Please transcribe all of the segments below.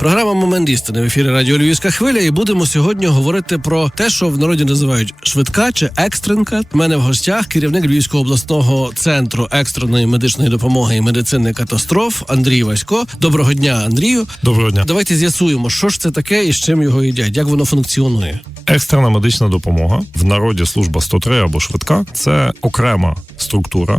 Програма Момент істини в ефірі Радіо Львівська хвиля. І будемо сьогодні говорити про те, що в народі називають швидка чи екстренка. У мене в гостях керівник Львівського обласного центру екстреної медичної допомоги і медицини катастроф Андрій Васько. Доброго дня, Андрію. Доброго дня. Давайте з'ясуємо, що ж це таке і з чим його їдять, як воно функціонує. Екстрена медична допомога в народі служба 103 або швидка це окрема структура,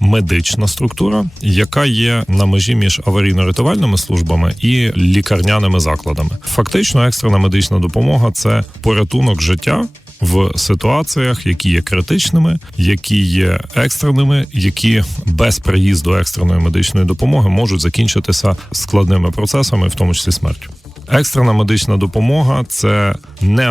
медична структура, яка є на межі між аварійно-рятувальними службами і лікарняними закладами. Фактично, екстрена медична допомога це порятунок життя. В ситуаціях, які є критичними, які є екстреними, які без приїзду екстреної медичної допомоги можуть закінчитися складними процесами, в тому числі смертю. Екстрена медична допомога це не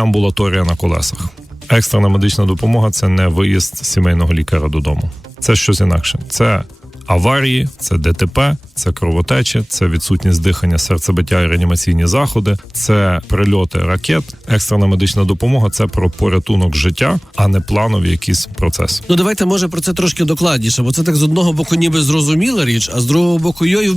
амбулаторія на колесах. Екстрена медична допомога це не виїзд сімейного лікаря додому. Це щось інакше. Це аварії, це ДТП, це кровотечі, це відсутність дихання, серцебиття і реанімаційні заходи, це прильоти ракет. Екстрена медична допомога це про порятунок життя, а не планові якісь процеси. Ну давайте може про це трошки докладніше, бо це так з одного боку, ніби зрозуміла річ, а з другого боку, йой, в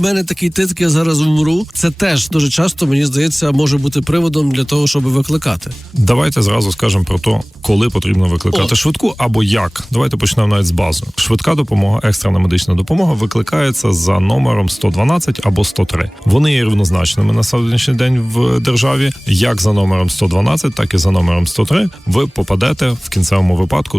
мене такий тиск, я зараз вмру. Це теж дуже часто мені здається може бути приводом для того, щоб викликати. Давайте зразу скажемо про те, коли потрібно викликати О. швидку або як. Давайте почнемо навіть з бази. Швидка допомога, екстрена медична допомога викликається за номером 112 або 103. Вони є рівнозначними на сьогоднішній день в державі. Як за номером 112, так і за номером 103 ви попадете в кінцевому випадку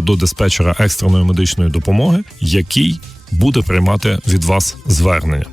до диспетчера екстреної медичної допомоги, який буде приймати від вас звернення.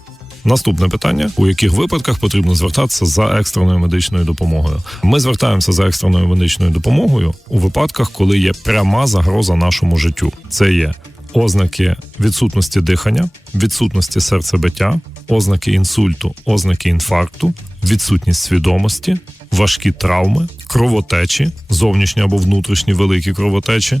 Наступне питання: у яких випадках потрібно звертатися за екстреною медичною допомогою? Ми звертаємося за екстреною медичною допомогою у випадках, коли є пряма загроза нашому життю. Це є ознаки відсутності дихання, відсутності серцебиття, ознаки інсульту, ознаки інфаркту, відсутність свідомості, важкі травми, кровотечі, зовнішні або внутрішні великі кровотечі,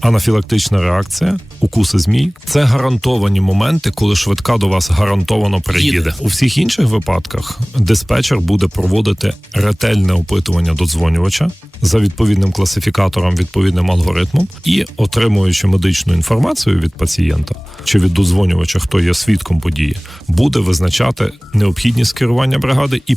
анафілактична реакція, укуси змій. Це гарантовані моменти, коли швидка до вас гарантовано приїде. Їде. У всіх інших випадках диспетчер буде проводити ретельне опитування додзвонювача за відповідним класифікатором, відповідним алгоритмом і отримуючи медичну інформацію від пацієнта чи від додзвонювача, хто є свідком події, буде визначати необхідність скерування бригади і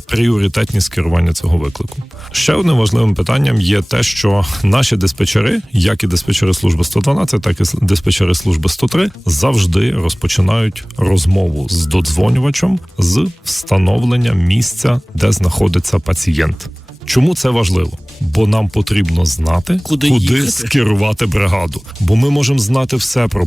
пріоритетність скерування цього виклику. Ще одним важливим питанням є те, що наші диспетчери, як і диспетчери служби 112, так і диспетчери служби 103, завжди розпочинають розмову з додзвонювачем з встановлення місця, де знаходиться пацієнт. Чому це важливо? Бо нам потрібно знати, Куди куди скерувати бригаду. Бо ми можемо знати все про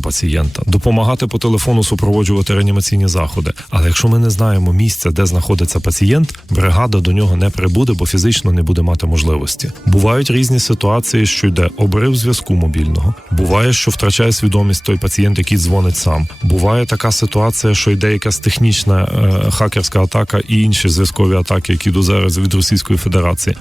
пацієнта, допомагати по телефону супроводжувати реанімаційні заходи. Але якщо ми не знаємо місця, де знаходиться пацієнт, бригада до нього не прибуде, бо фізично не буде мати можливості. Бувають різні ситуації, що йде обрив зв'язку мобільного. Буває, що втрачає свідомість той пацієнт, який дзвонить сам. Буває така ситуація, що йде якась технічна е, хакерська атака і інші зв'язкові атаки, які йдуть зараз від Російської Федерації.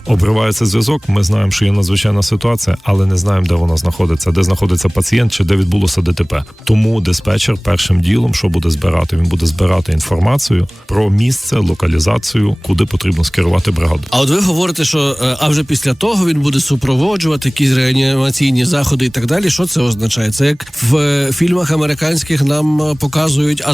Обривається зв'язок. Ми знаємо, що є надзвичайна ситуація, але не знаємо, де вона знаходиться, де знаходиться пацієнт чи де відбулося ДТП. Тому диспетчер першим ділом, що буде збирати, він буде збирати інформацію про місце, локалізацію, куди потрібно скерувати бригаду. А от ви говорите, що е, а вже після того він буде супроводжувати якісь реанімаційні заходи і так далі. Що це означає? Це як в е, фільмах американських нам е, показують, а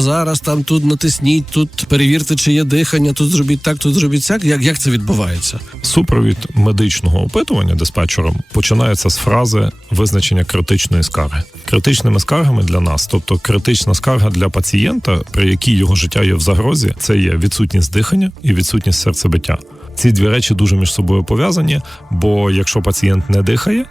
зараз там тут натисніть, тут перевірте, чи є дихання, тут зробіть так, тут зробіть сяк. Як, як це відбувається? Супровід медичного опитування диспетчером починається з фрази визначення критичної скарги. Критичними скаргами для нас, тобто критична скарга для пацієнта, при якій його життя є в загрозі, це є відсутність дихання і відсутність серцебиття. Ці дві речі дуже між собою пов'язані, бо якщо пацієнт не дихає,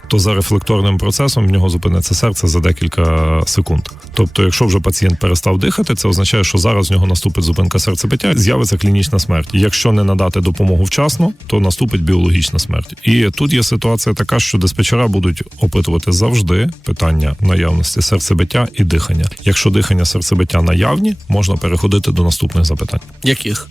то за рефлекторним процесом в нього зупиниться серце за декілька секунд. Тобто, якщо вже пацієнт перестав дихати, це означає, що зараз в нього наступить зупинка серцебиття, з'явиться клінічна смерть. Якщо не надати допомогу вчасно, то наступить біологічна смерть. І тут є ситуація така, що диспетчера будуть опитувати завжди питання наявності серцебиття і дихання. Якщо дихання серцебиття наявні, можна переходити до наступних запитань. Яких?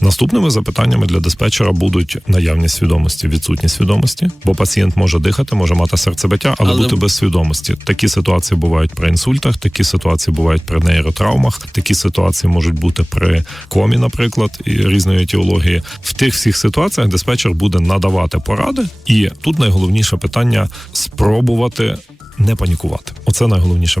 Наступними запитаннями для диспетчера будуть наявність свідомості, відсутність свідомості, бо пацієнт може дихати, може мати серцебиття, але, Але- бути без свідомості. Такі ситуації бувають при інсультах, такі ситуації бувають при нейротравмах, такі ситуації можуть бути при комі, наприклад, і різної етіології. В тих всіх ситуаціях диспетчер буде надавати поради, і тут найголовніше питання спробувати не панікувати. Оце найголовніше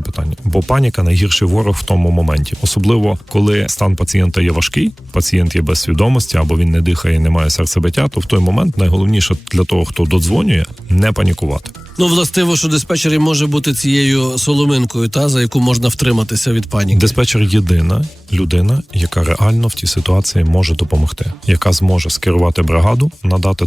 питання. Бо паніка найгірший ворог в тому моменті, особливо коли стан пацієнта є важкий, пацієнт є без свідомості або він не дихає, і не має серцебиття. То в той момент найголовніше для того, хто додзвонює, не панікувати. Ну, властиво, що диспетчер може бути цією соломинкою, та за яку можна втриматися від паніки. Диспетчер єдина людина, яка реально в тій ситуації може допомогти, яка зможе скерувати бригаду, надати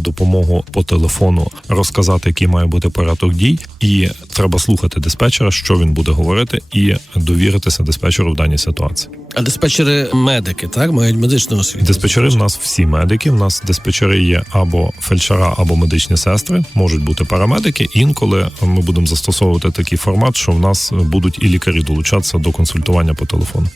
допомогу по телефону, розказати, який має бути порядок дій, і треба слухати диспетчера, що він буде говорити, і довіритися диспетчеру в даній ситуації. А диспетчери медики, так мають медичну освіту. Диспетчери в нас всі медики. В нас диспетчери є або фельдшера, або медичні сестри, можуть бути парамедики. Інколи ми будемо застосовувати такий формат, що в нас будуть і лікарі долучатися до консультування по телефону.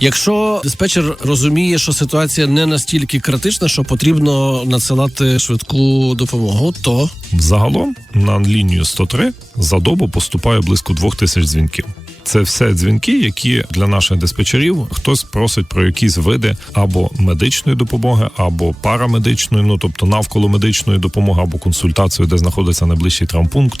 Якщо диспетчер розуміє, що ситуація не настільки критична, що потрібно надсилати швидку допомогу, то Загалом на лінію 103 за добу поступає близько двох тисяч дзвінків. Це все дзвінки, які для наших диспетчерів хтось просить про якісь види або медичної допомоги, або парамедичної, ну тобто навколо медичної допомоги, або консультацію, де знаходиться найближчий травмпункт.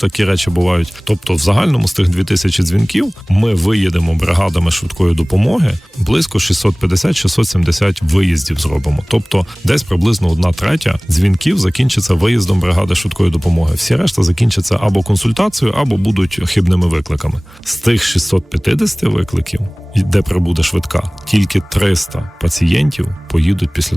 Такі речі бувають. Тобто, в загальному з тих 2000 дзвінків ми виїдемо бригадами швидкої допомоги близько 650-670 виїздів зробимо. Тобто, десь приблизно одна третя дзвінків закінчиться виїздом бригади швидкої допомоги. Всі решта закінчаться або консультацією, або будуть хибними викликами. З тих 650 викликів, де прибуде швидка, тільки 300 пацієнтів поїдуть після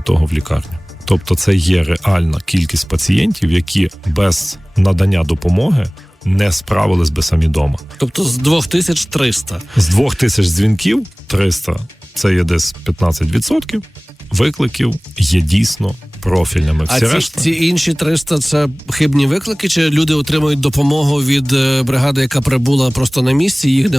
того в лікарню. Тобто, це є реальна кількість пацієнтів, які без надання допомоги не справились би самі дома. тобто з 2300. З двох тисяч дзвінків 300 – це є десь 15% викликів є дійсно профільними. Всі ці, решта ці інші 300 – це хибні виклики, чи люди отримують допомогу від е, бригади, яка прибула просто на місці, і їх не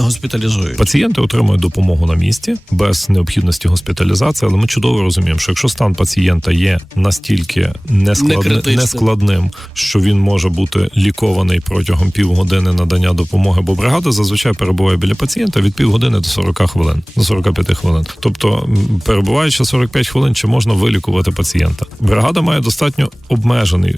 госпіталізують? Пацієнти отримують допомогу на місці без необхідності госпіталізації, але ми чудово розуміємо, що якщо стан пацієнта є настільки нескладни, Некритичним. нескладним, що він може бути лікований протягом півгодини надання допомоги, бо бригада зазвичай перебуває біля пацієнта від півгодини до 40 хвилин, до 45 хвилин. Тобто, перебуваючи 45 хвилин, чи можна вилікувати пацієнта? Бригада має достатньо обмежений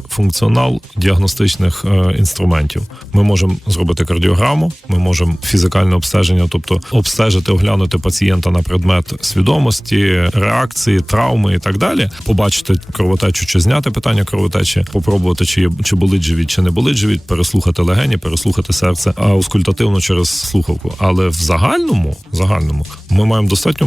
функціонал діагностичних е, інструментів. Ми можемо зробити кардіограму, ми можемо фізикальне обстеження, тобто обстежити, оглянути пацієнта на предмет свідомості, реакції, травми і так далі. Побачити кровотечу, чи зняти питання кровотечі, попробувати, чи є чи болить живіт, чи не болить живіт, переслухати легені, переслухати серце, аускультативно через слухавку. Але в загальному, загальному, ми маємо достатньо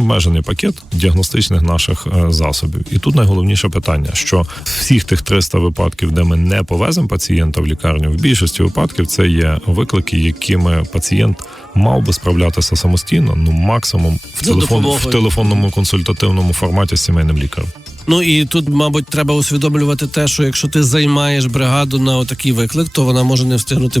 обмежений пакет діагностичних наших е, засобів. І тут найголовніше питання, що всіх тих 300 випадків, де ми не повеземо пацієнта в лікарню, в більшості випадків це є виклики, якими пацієнт мав би справлятися самостійно, ну максимум в телефон в телефонному консультативному форматі з сімейним лікарем. Ну і тут, мабуть, треба усвідомлювати те, що якщо ти займаєш бригаду на отакий виклик, то вона може не встигнути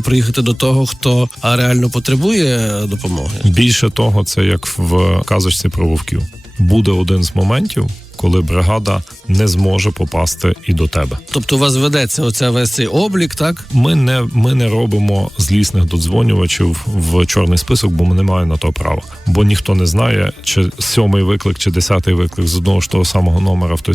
приїхати до того, хто реально потребує допомоги. Більше того, це як в казочці про вовків. Буде один з моментів, коли бригада не зможе попасти і до тебе. Тобто у вас ведеться оця весь цей облік, так? Ми не ми не робимо злісних додзвонювачів в чорний список, бо ми не маємо на то права. Бо ніхто не знає, чи сьомий виклик, чи десятий виклик з одного ж того самого номера в той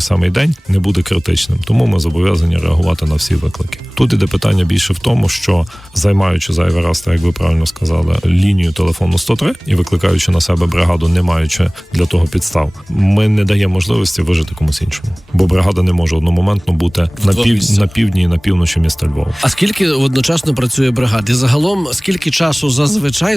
самий день не буде критичним. Тому ми зобов'язані реагувати на всі виклики. Тут іде питання більше в тому, що займаючи зайвий раз, так як ви правильно сказали, лінію телефону 103 і викликаючи на себе бригаду, не маючи для того підстав, ми не даємо можливості вижити комусь іншому, бо бригада не може одномоментно бути на пів на півдні і на півночі міста Львова. А скільки одночасно працює бригада? І загалом скільки часу зазвичай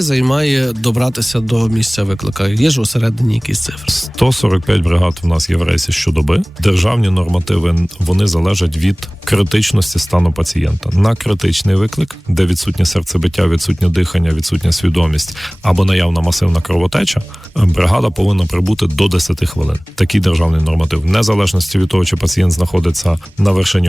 займає добратися до місця виклика? Є ж усередині якісь цифри? 145 бригад в нас є в рейсі щодоби. Державні нормативи вони залежать від критичності стану пацієнта. На критичний виклик, де відсутнє серцебиття, відсутнє дихання, відсутня свідомість або наявна масивна кровотеча, бригада повинна прибути до 10 хвилин. Такий державний норматив, незалежності від того, чи пацієнт знаходиться на вершині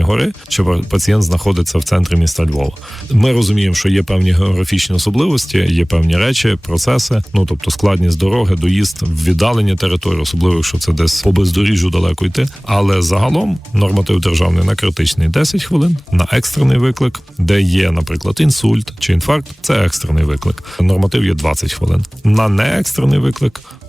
гори, чи пацієнт знаходиться в центрі міста Львова. Ми розуміємо, що є певні географічні особливості, є певні речі, процеси. Ну тобто складність дороги, доїзд в віддалені території, особливо якщо це десь по бездоріжжю далеко йти. Але загалом норматив державний на критичний 10 хвилин, на екстрений виклик, де є, наприклад, інсульт чи інфаркт, це екстрений виклик. Норматив є 20 хвилин. На неекстрений виклик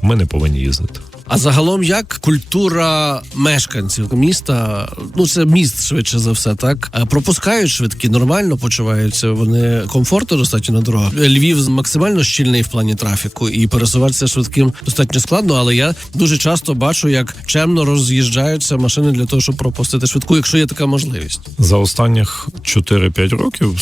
ми не повинні їздити. А загалом, як культура мешканців міста, ну це міст швидше за все, так Е, пропускають швидкі, нормально почуваються. Вони комфортно достатньо на дорогах. Львів максимально щільний в плані трафіку, і пересуватися швидким достатньо складно. Але я дуже часто бачу, як чемно роз'їжджаються машини для того, щоб пропустити швидку, якщо є така можливість. За останніх 4-5 років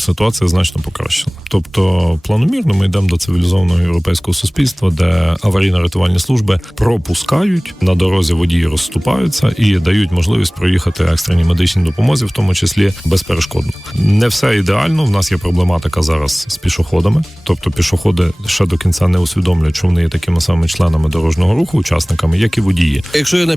ситуація значно покращена. Тобто, планомірно ми йдемо до цивілізованого європейського суспільства, де аварійно-рятувальні служби пропускають на дорозі водії розступаються і дають можливість проїхати екстреній медичній допомозі, в тому числі безперешкодно. Не все ідеально. В нас є проблематика зараз з пішоходами. Тобто, пішоходи ще до кінця не усвідомлюють, що вони є такими самими членами дорожнього руху, учасниками, як і водії. Якщо я на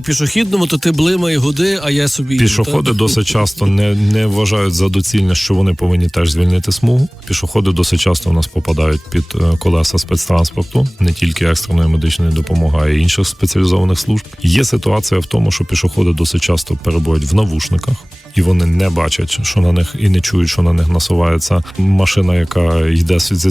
пішохідному, то ти блимай гуди, а я собі Пішоходи так? досить часто не, не вважають за доцільне, що вони повинні теж звільнити смугу. Пішоходи досить часто в нас попадають під е, колеса спецтранспорту, не тільки екстреної медичної допомоги, а й інших спеціалізованих служб. Є ситуація в тому, що пішоходи досить часто перебувають в навушниках. І вони не бачать, що на них і не чують, що на них насувається машина, яка йде зі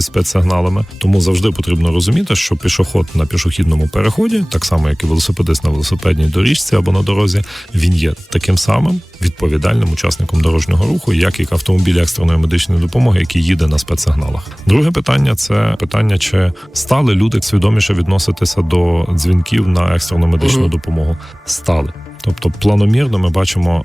спецсигналами. Тому завжди потрібно розуміти, що пішоход на пішохідному переході, так само як і велосипедист на велосипедній доріжці або на дорозі, він є таким самим відповідальним учасником дорожнього руху, як і автомобіль екстреної медичної допомоги, який їде на спецсигналах. Друге питання це питання, чи стали люди свідоміше відноситися до дзвінків на екстрену медичну Мгм. допомогу. Стали. Тобто планомірно ми бачимо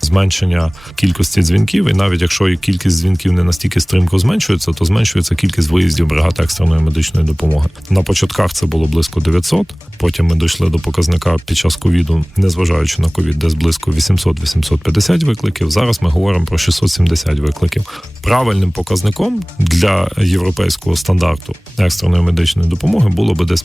зменшення кількості дзвінків, і навіть якщо і кількість дзвінків не настільки стрімко зменшується, то зменшується кількість виїздів бригад екстреної медичної допомоги. На початках це було близько 900, Потім ми дійшли до показника під час ковіду, незважаючи на ковід, десь близько 800-850 викликів. Зараз ми говоримо про 670 викликів. Правильним показником для європейського стандарту екстреної медичної допомоги було би десь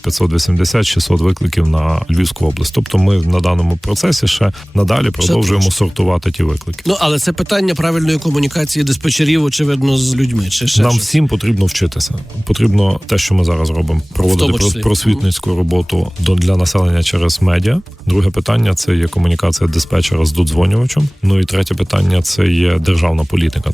580-600 викликів на Львівську область. Тобто, ми на даному процесі ще надалі продовжуємо трошки. сортувати ті виклики. Ну але це питання правильної комунікації диспетчерів, очевидно, з людьми. Чи ще Нам щось? всім потрібно вчитися. Потрібно те, що ми зараз робимо, проводити про- просвітницьку роботу до для населення через медіа. Друге питання це є комунікація диспетчера з додзвонювачем. Ну і третє питання це є державна політика.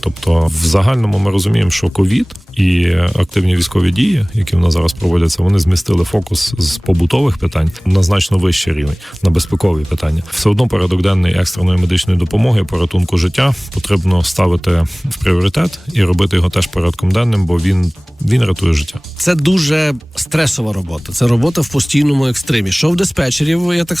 Тобто, в загальному ми розуміємо, що ковід і активні військові дії, які в нас зараз проводяться, вони змістили фокус з побутових питань на значно вищий рівень, на безпекові питання. Все одно порядок денний екстреної медичної допомоги, порятунку життя потрібно ставити в пріоритет і робити його теж порядком денним, бо він, він рятує життя. Це дуже стресова робота. Це робота в постійному екстримі. Що в диспетчерів, я так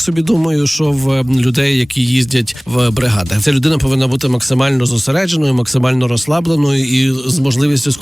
собі думаю, що в людей, які їздять в бригадах. Ця людина повинна бути максимально зосередженою, максимально розслабленою і з можливістю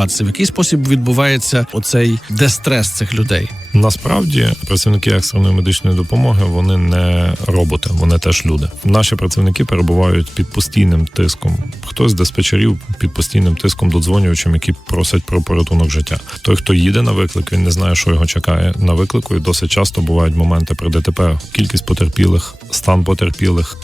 сконцентруватися. В який спосіб відбувається оцей дестрес цих людей? Насправді працівники екстреної медичної допомоги вони не роботи, вони теж люди. Наші працівники перебувають під постійним тиском. Хтось з диспетчерів під постійним тиском додзвонювачем, які просять про порятунок життя. Той, хто їде на виклик, він не знає, що його чекає на виклику. І досить часто бувають моменти при ДТП. Кількість потерпілих, стан потерпілих,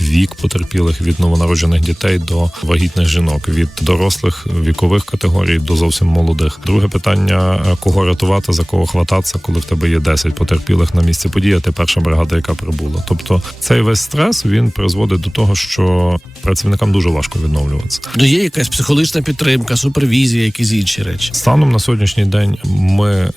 вік потерпілих від новонароджених дітей до вагітних жінок, від дорослих вікових категорій до зовсім молодих. Друге питання: е, кого рятувати, за кого хвататися, коли в тебе є 10 потерпілих на місці події, а ти перша бригада, яка прибула. Тобто цей весь стрес він призводить до того, що працівникам дуже важко відновлюватися. Ну є якась психологічна підтримка, супервізія, якісь інші речі. Станом на сьогоднішній день ми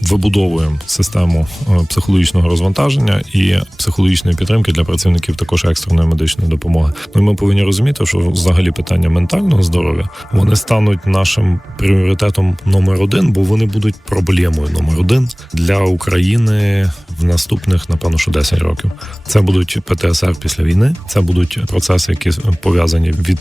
вибудовуємо систему е, психологічного розвантаження і психологічної підтримки для працівників також екстреної медичної допомоги. Ну ми повинні розуміти, що взагалі питання ментального здоров'я вони стануть нашим пріоритетом номер один, бо вони будуть проблемою номер один для України в наступних, напевно, що 10 років. Це будуть ПТСР після війни. Це будуть процеси, які пов'язані від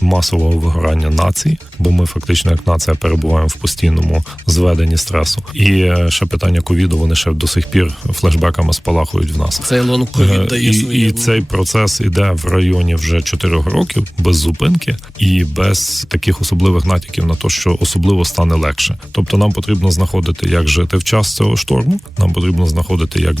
масового вигорання нації, бо ми фактично як нація перебуваємо в постійному зведенні стресу. І е, ще питання ковіду. Вони ще до сих пір флешбеками спалахують в нас. Цей лонг Е, ковід дає і, свої. і цей процес іде в районі вже 4 років без зупинки і без таких особливих натяків на те, що особливо стане легше. Тобто нам потрібно знаходити, як жити в час цього шторму. Нам потрібно знаходити, як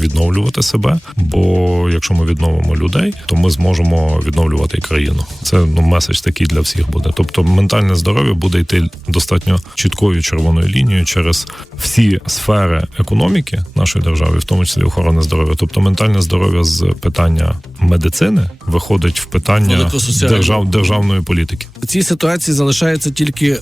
відновлювати себе. Бо якщо ми відновимо людей, то ми зможемо відновлювати і країну. Це ну меседж такий для всіх буде. Тобто, ментальне здоров'я буде йти достатньо чіткою червоною лінією через всі сфери економіки нашої держави, в тому числі охорони здоров'я. Тобто, ментальне здоров'я з питання медицини виходить в питання держав, державної політики. В цій ситуації залишається тільки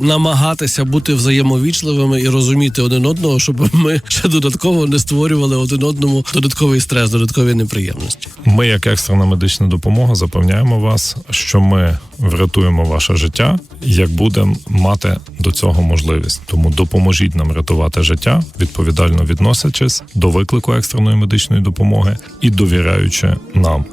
намагатися бути взаємовічливими і розуміти один одного, щоб ми ще додатково не створювали один одному додатковий стрес, додаткові неприємності. Ми, як екстрена медична допомога, запевняємо вас, що ми врятуємо ваше життя, як будемо мати до цього можливість. Тому допоможіть нам рятувати життя, відповідально відносячись до виклику екстреної медичної допомоги і довіряючи нам.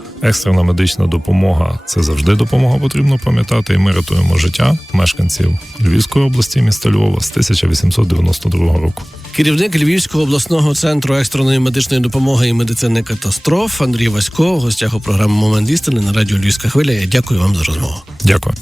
Екстрена медична допомога це завжди допомога, потрібно пам'ятати. І ми рятуємо життя мешканців Львівської області, міста Львова з 1892 року. Керівник Львівського обласного центру екстреної медичної допомоги і медицини катастроф Андрій Васько гостях у програми Момент істини на радіо Львівська хвиля. Я дякую вам за розмову. Дякую.